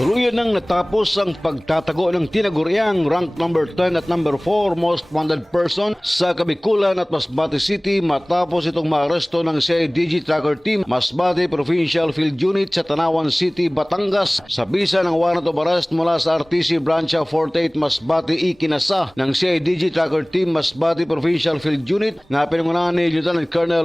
Tuluyan nang natapos ang pagtatago ng tinaguriang rank number 10 at number 4 most wanted person sa Kabikulan at Masbate City matapos itong maaresto ng CIDG Tracker Team Masbate Provincial Field Unit sa Tanawan City, Batangas. Sa bisa ng warrant of arrest mula sa RTC Branch 48 Masbate Ikinasa ng CIDG Tracker Team Masbate Provincial Field Unit na pinangunahan ni Lieutenant Colonel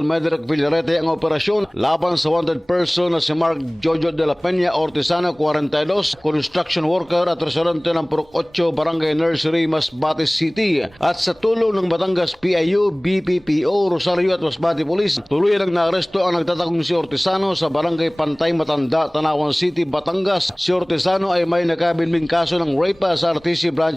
Medric Villarete ang operasyon laban sa wanted person na si Mark Jojo de la Peña Ortesano 42, construction worker at residente ng Purok 8 Barangay Nursery, Masbate City. At sa tulong ng Batangas PIU, BPPO, Rosario at Masbate Police, tuloy ang naaresto ang nagtatagong si Ortesano sa Barangay Pantay Matanda, Tanawan City, Batangas. Si Ortesano ay may nakabinbing kaso ng rape sa RTC Branch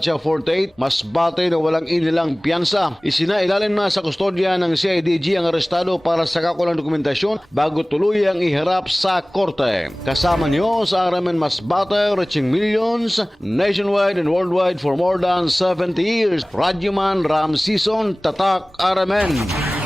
48, Masbate na walang inilang piyansa. Isinailalim na sa kustodya ng CIDG ang arestado para sa kakulang dokumentasyon bago tuluyang iharap sa korte. Kasama niyo sa Aramen Masbate, reaching millions nationwide and worldwide for more than 70 years. Radyoman Ram Season, Tatak Aramen.